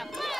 Папа!